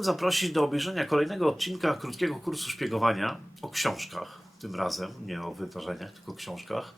chciałbym zaprosić do obejrzenia kolejnego odcinka krótkiego kursu szpiegowania o książkach. Tym razem nie o wydarzeniach, tylko o książkach.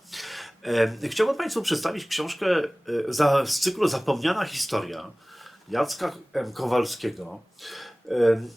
E, Chciałbym Państwu przedstawić książkę e, z cyklu Zapomniana historia Jacka M. Kowalskiego. E,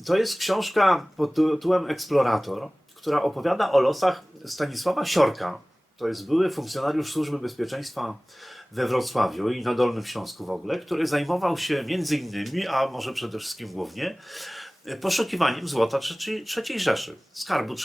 To jest książka pod tytułem Eksplorator, która opowiada o losach Stanisława Siorka. To jest były funkcjonariusz Służby Bezpieczeństwa we Wrocławiu i na Dolnym Śląsku w ogóle, który zajmował się między innymi, a może przede wszystkim głównie, e, poszukiwaniem złota III, III Rzeszy, skarbu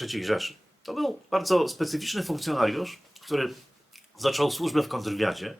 III Rzeszy. To był bardzo specyficzny funkcjonariusz, który zaczął służbę w kontrwywiadzie.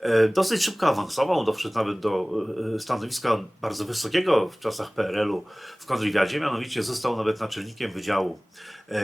E, Dosyć szybko awansował, doszedł nawet do e, stanowiska bardzo wysokiego w czasach PRL-u w kontrwywiadzie, mianowicie został nawet naczelnikiem Wydziału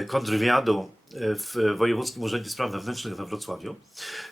Kontrwywiadu w Wojewódzkim Urzędzie Spraw Wewnętrznych we Wrocławiu.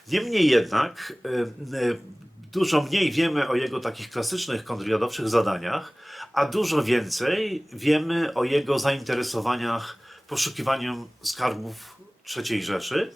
Niemniej jednak e, e, dużo mniej wiemy o jego takich klasycznych kontrwywiadowczych zadaniach, a dużo więcej wiemy o jego zainteresowaniach poszukiwaniem skarbów III Rzeszy.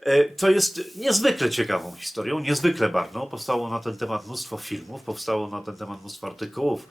E, To jest niezwykle ciekawą historią, niezwykle barwną. Powstało na ten temat mnóstwo filmów, powstało na ten temat mnóstwo artykułów,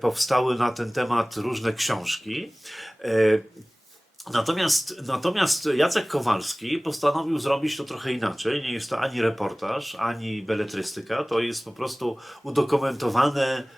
powstały na ten temat różne książki. Natomiast, natomiast Jacek Kowalski postanowił zrobić to trochę inaczej. Nie jest to ani reportaż, ani beletrystyka. To jest po prostu udokumentowane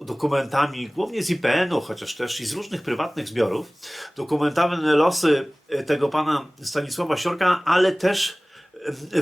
dokumentami, głównie z IPN-u, chociaż też i z różnych prywatnych zbiorów, dokumentowane losy tego pana Stanisława Siorka, ale też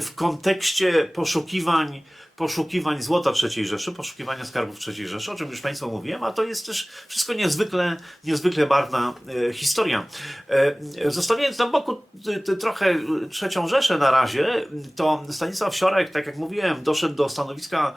w kontekście poszukiwań, poszukiwań złota III Rzeszy, poszukiwania skarbów III Rzeszy, o czym już Państwu mówiłem, a to jest też wszystko niezwykle, niezwykle barwna e, historia. E, zostawiając na boku t, trochę e, trzecią Rzeszę na razie, to Stanisław Siorek, tak jak mówiłem, doszedł do stanowiska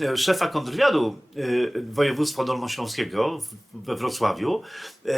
e, szefa kontrwywiadu e, województwa dolnośląskiego we Wrocławiu. E,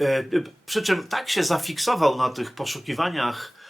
e, Przy czym tak się zafiksował na tych poszukiwaniach e,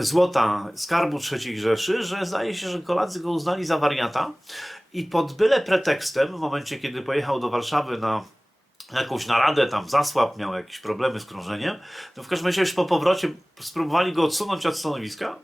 złota skarbu III Rzeszy, że zdaje się, że koledzy go uznali za wariata i pod byle pretekstem, w momencie kiedy pojechał do Warszawy na jakąś naradę, tam zasłab, miał jakieś problemy z krążeniem, to w każdym razie już po powrocie spróbowali go odsunąć od stanowiska,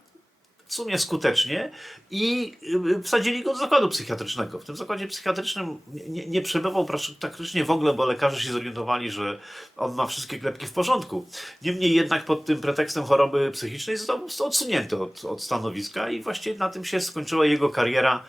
w sumie skutecznie i y, wsadzili go do zakładu psychiatrycznego. W tym zakładzie psychiatrycznym nie, nie, przebywał praktycznie w ogóle, bo lekarze się zorientowali, że on ma wszystkie klepki w porządku. Niemniej jednak pod tym pretekstem choroby psychicznej został odsunięty od, od stanowiska i właściwie na tym się skończyła jego kariera.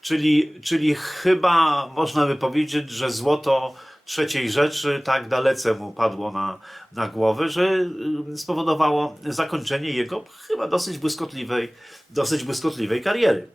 Czyli, czyli chyba można by powiedzieć, że złoto trzeciej rzeczy tak dalece mu padło na, na głowę, że y, spowodowało zakończenie jego chyba dosyć błyskotliwej, dosyć błyskotliwej kariery.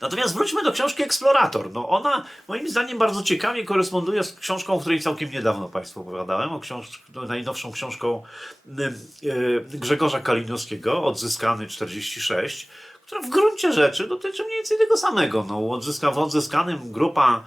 Natomiast wróćmy do książki Eksplorator. No ona moim zdaniem bardzo ciekawie koresponduje z książką, o której całkiem niedawno Państwu opowiadałem, o książ- no, najnowszą książką y, y, Grzegorza Kalinowskiego, Odzyskany 46, która w gruncie rzeczy dotyczy mniej więcej tego samego. No, odzyska, w odzyskanym grupa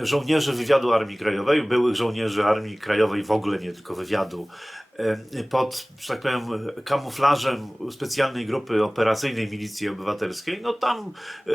e, żołnierzy wywiadu Armii Krajowej, byłych żołnierzy Armii Krajowej, w ogóle nie tylko wywiadu, e, pod, że tak powiem, kamuflażem specjalnej grupy operacyjnej Milicji Obywatelskiej, no tam e,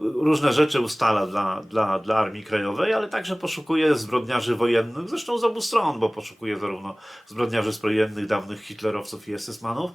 różne rzeczy ustala dla, dla, dla Armii Krajowej, ale także poszukuje zbrodniarzy wojennych, zresztą z obu stron, bo poszukuje zarówno zbrodniarzy zbrojnych, dawnych hitlerowców i SS-manów,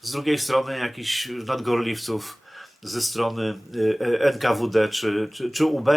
z drugiej strony jakichś nadgorliwców ze strony y, NKWD czy, czy, czy UB.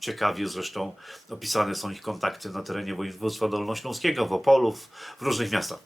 Ciekawie zresztą opisane są ich kontakty na terenie województwa dolnośląskiego, w Opolu, w, różnych miastach.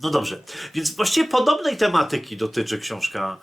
No dobrze, więc właściwie podobnej tematyki dotyczy książka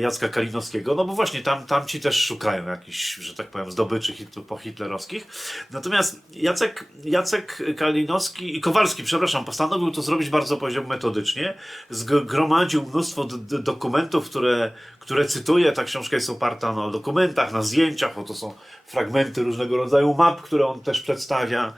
Jacka Kalinowskiego, no bo właśnie tam, tam ci też szukają jakichś, że tak powiem, zdobyczy hit, pohitlerowskich. Natomiast Jacek, Jacek Kalinowski, Kowalski, przepraszam, postanowił to zrobić bardzo poziom metodycznie. Zgromadził mnóstwo dokumentów, które, które cytuję. Ta książka jest oparta na dokumentach, na zdjęciach, oto są fragmenty różnego rodzaju map, które on też przedstawia,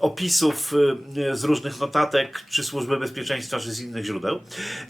opisów z różnych notatek, czy Służby Bezpieczeństwa, czy z innych źródeł.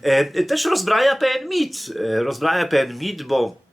E, Też rozbraja pewien mit. E, Rozbraja pewien mit, bo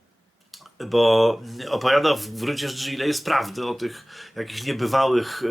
bo opowiada w gruncie rzeczy, ile jest prawdy o tych jakichś niebywałych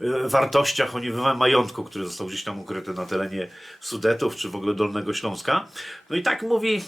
e, e, wartościach, o niebywałym majątku, który został gdzieś tam ukryty na terenie Sudetów, czy w ogóle Dolnego Śląska. No i tak mówi,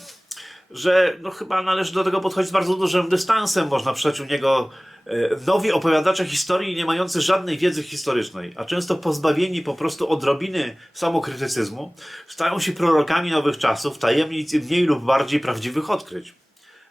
że no chyba należy do tego podchodzić z bardzo dużym dystansem. Można przecież u niego e, nowi opowiadacze historii nie mający żadnej wiedzy historycznej, a często pozbawieni po prostu odrobiny samokrytycyzmu, stają się prorokami nowych czasów, tajemnic i mniej lub bardziej prawdziwych odkryć.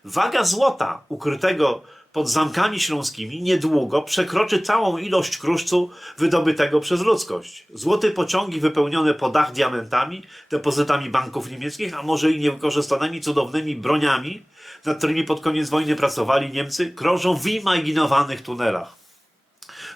Waga złota ukrytego pod zamkami śląskimi niedługo przekroczy całą ilość kruszcu wydobytego przez ludzkość. Złote pociągi wypełnione po dach diamentami, depozytami banków niemieckich, a może i niewykorzystanymi cudownymi broniami, nad którymi pod koniec wojny pracowali Niemcy, krążą w imaginowanych tunelach.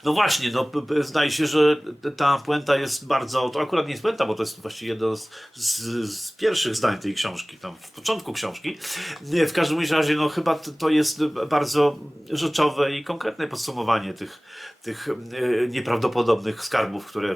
No właśnie, no, zdaje się, że ta puenta jest bardzo. To akurat nie jest puenta, bo to jest właściwie jedno z, z, z pierwszych zdań tej książki, tam w początku książki. W każdym razie, no chyba to jest bardzo rzeczowe i konkretne podsumowanie tych, tych e, nieprawdopodobnych skarbów, które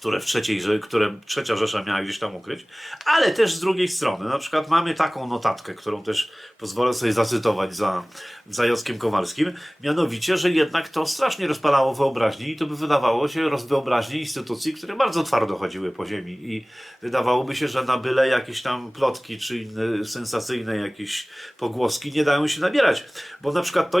które, w trzeciej, które trzecia Rzesza miała gdzieś tam ukryć, ale też z drugiej strony, na przykład mamy taką notatkę, którą też pozwolę sobie zacytować za, za Jackiem Kowalskim, mianowicie, że jednak to strasznie rozpalało wyobraźnię i to by wydawało się roz wyobraźnię instytucji, które bardzo twardo chodziły po ziemi. I wydawałoby się, że na byle jakieś tam plotki czy inne sensacyjne jakieś pogłoski nie dają się nabierać, bo na przykład to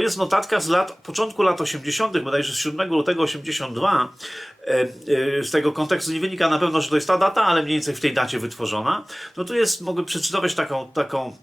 jest notatka z lat, początku lat 80., bodajże z 7 lutego 82, e, e, z tego kontekstu nie wynika na pewno, że to jest ta data, ale mniej więcej w tej dacie wytworzona. No tu jest, mogę przeczytować taką, taką,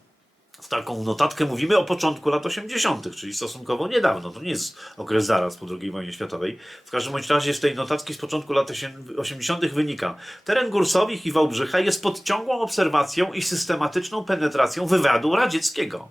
taką notatkę. Mówimy o początku lat 80., czyli stosunkowo niedawno. To nie jest okres zaraz po II wojnie światowej. W każdym bądź razie z tej notatki z początku lat 80. wynika. Teren Górsowich i Wałbrzycha jest pod ciągłą obserwacją i systematyczną penetracją wywiadu radzieckiego.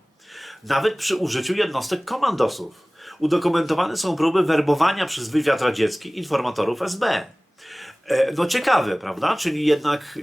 Nawet przy użyciu jednostek komandosów. Udokumentowane są próby werbowania przez wywiad radziecki informatorów SB. E, No ciekawe, prawda? Czyli jednak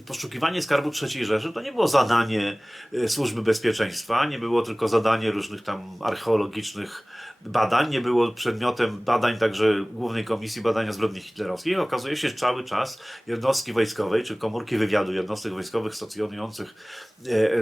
e, poszukiwanie skarbu III Rzeszy to nie było zadanie e, służby bezpieczeństwa, nie było tylko zadanie różnych tam archeologicznych badań, nie było przedmiotem badań także Głównej Komisji Badania Zbrodni Hitlerowskich. Okazuje się, że cały czas jednostki wojskowej, czy komórki wywiadu jednostek wojskowych stacjonujących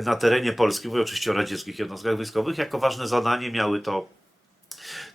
na terenie Polski, mówię oczywiście o radzieckich jednostkach wojskowych, jako ważne zadanie miały to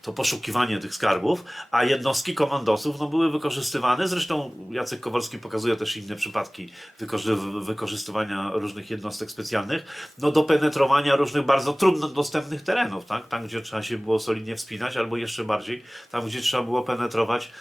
to poszukiwanie tych skarbów, a jednostki komandosów no, były wykorzystywane. Zresztą Jacek Kowalski pokazuje też inne przypadki wykorzy wykorzystywania różnych jednostek specjalnych no, do penetrowania różnych bardzo trudno dostępnych terenów. Tak? Tam, gdzie trzeba się było solidnie wspinać, albo jeszcze bardziej, tam, gdzie trzeba było penetrować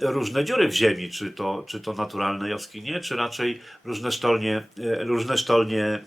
różne dziury w ziemi, czy to, czy to naturalne jaskinie, czy raczej różne sztolnie, e, różne sztolnie e,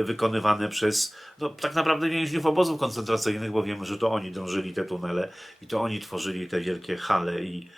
e, wykonywane przez no, tak naprawdę więźniów obozów koncentracyjnych, bo wiemy, że to oni dążyli te tunele i to oni tworzyli te wielkie hale i,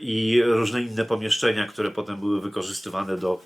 i różne inne pomieszczenia, które potem były wykorzystywane do,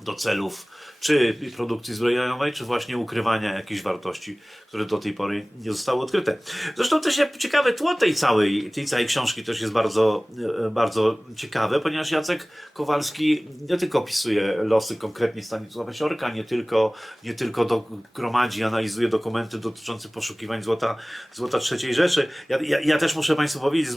do celów czy produkcji zbrojeniowej, czy właśnie ukrywania jakichś wartości, które do tej pory nie zostały odkryte. Zresztą też ciekawe tło tej całej, tej całej książki też jest bardzo, e, bardzo ciekawe, ponieważ Jacek Kowalski nie tylko opisuje losy konkretnie Stanisława Siorka, nie tylko, nie tylko do, gromadzi, analizuje dokumenty dotyczące poszukiwań złota, złota III Rzeszy. Ja, ja, ja też muszę Państwu powiedzieć, z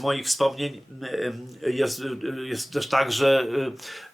moich wspomnień e, jest, jest też tak, że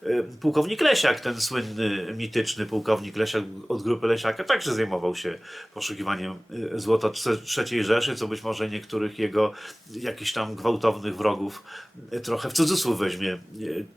e, e, pułkownik Lesiak, ten słynny, mityczny pułkownik Lesiak od grupy Lesiaka, także zajmował się poszukiwaniem e, złota III Rzeszy, co być może niektórych jego jakichś tam gwałtownych wrogów e, trochę w cudzysłów weźmie e,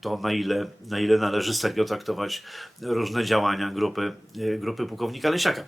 to, na ile, na ile należy serio traktować różne działania grupy, grupy pułkownika Lesiaka.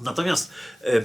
Natomiast e, e,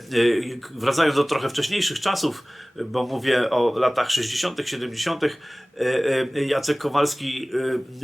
wracając do trochę wcześniejszych czasów, bo mówię o latach 60., 70., e, Jacek Kowalski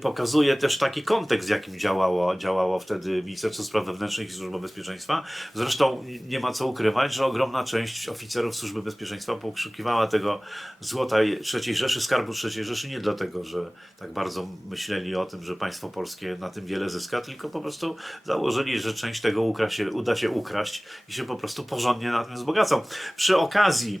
pokazuje też taki kontekst, w jakim działało, działało wtedy Ministerstwo Spraw Wewnętrznych i Służba Bezpieczeństwa. Zresztą nie ma co ukrywać, że ogromna część oficerów Służby Bezpieczeństwa poszukiwała tego złota III Rzeszy, skarbu III Rzeszy nie dlatego, że tak bardzo myśleli o tym, że państwo polskie na tym wiele zyska, tylko po prostu założyli, że część tego ukra się, uda się ukraść i się po prostu porządnie na tym wzbogacą. Przy okazji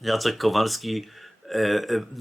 Jacek Kowalski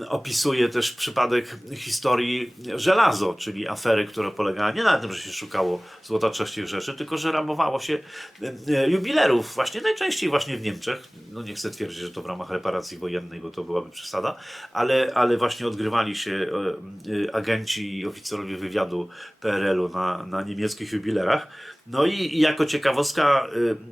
opisuje też przypadek historii żelazo, czyli afery, która polegała nie na tym, że się szukało złota trzecich rzeczy, tylko że rabowało się e, e, jubilerów, właśnie najczęściej właśnie w Niemczech. No nie chcę twierdzić, że to w ramach reparacji wojennej, bo to byłaby przesada, ale, ale właśnie odgrywali się e, e, agenci i oficerowie wywiadu PRL-u na, na niemieckich jubilerach. No i, i jako ciekawostka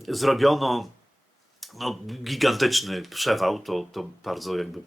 e, zrobiono no, gigantyczny przewał, to, to bardzo jakby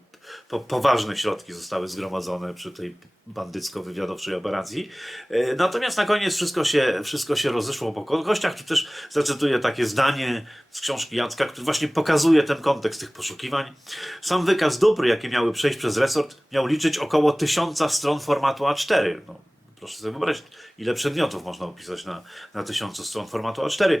po, poważne środki zostały zgromadzone przy tej bandycko-wywiadowczej operacji. E, Natomiast na koniec wszystko się, wszystko się rozeszło po kościach. Tu też zacytuję takie zdanie z książki Jacka, który właśnie pokazuje ten kontekst tych poszukiwań. Sam wykaz dóbr, jakie miały przejść przez resort, miał liczyć około tysiąca stron formatu A4. No, Proszę sobie wyobrazić, ile przedmiotów można opisać na, na tysiącu stron formatu A4.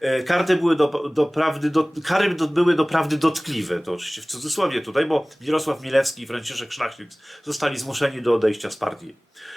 E, karty były do, do prawdy, do, kary do, były do prawdy dotkliwe, to oczywiście w cudzysłowie tutaj, bo Mirosław Milewski i Franciszek Szlachcic zostali zmuszeni do odejścia z partii.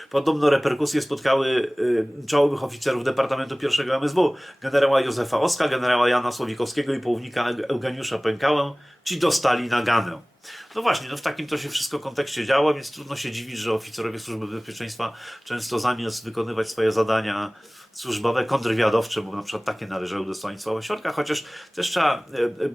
Podobno reperkusje spotkały y, czołowych oficerów Departamentu I MSW, generała Józefa Oska, generała Jana Słowikowskiego i połownika Eugeniusza Pękałę. Ci dostali naganę. No właśnie, no w takim to się wszystko kontekście działo, więc trudno się dziwić, że oficerowie Służby Bezpieczeństwa często zamiast wykonywać swoje zadania służbowe, kontrwywiadowcze, bo na przykład takie należały do Stanisława Siorka, chociaż też trzeba,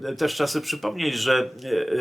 e, e, też trzeba sobie przypomnieć, że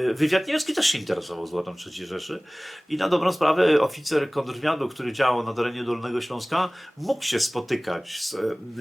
e, wywiad niemiecki też się interesował złotą III Rzeszy i na dobrą sprawę oficer kontrwywiadu, który działał na terenie Dolnego Śląska, mógł się spotykać z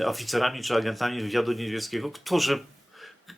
oficerami czy agentami wywiadu niemieckiego, którzy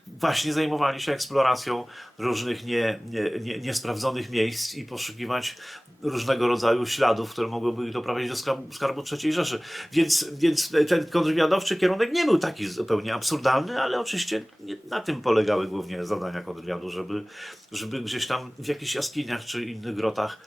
właśnie zajmowali się eksploracją różnych nie, nie, nie, niesprawdzonych miejsc i poszukiwać różnego rodzaju śladów, które mogłyby ich doprowadzić do skarbu, skarbu III Rzeszy. Więc, więc ten kontrwywiadowczy kierunek nie był taki zupełnie absurdalny, ale oczywiście nie, na tym polegały głównie zadania kontrwywiadu, żeby, żeby gdzieś tam w jakichś jaskiniach czy innych grotach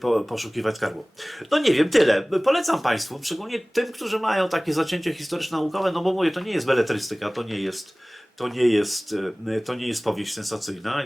po, poszukiwać skarbu. No nie wiem, tyle. Polecam Państwu, szczególnie tym, którzy mają takie zacięcie historyczno-naukowe, no bo mówię, to nie jest beletrystyka, to nie jest to nie jest, e, to nie jest powieść sensacyjna.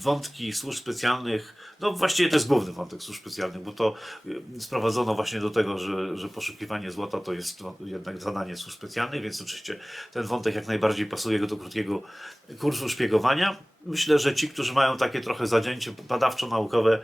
Wątki służb specjalnych, no właściwie to jest główny wątek służb specjalnych, bo to e, sprowadzono właśnie do tego, że, że poszukiwanie złota to jest no, jednak zadanie służb specjalnych, więc oczywiście ten wątek jak najbardziej pasuje do krótkiego kursu szpiegowania. Myślę, że ci, którzy mają takie trochę zadzięcie badawczo-naukowe,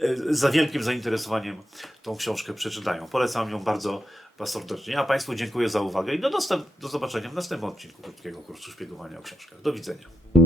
e, za wielkim zainteresowaniem tą książkę przeczytają. Polecam ją bardzo bardzo serdecznie. A Państwu dziękuję za uwagę i do, do zobaczenia w następnym odcinku krótkiego kursu szpiegowania o książkach. Do widzenia.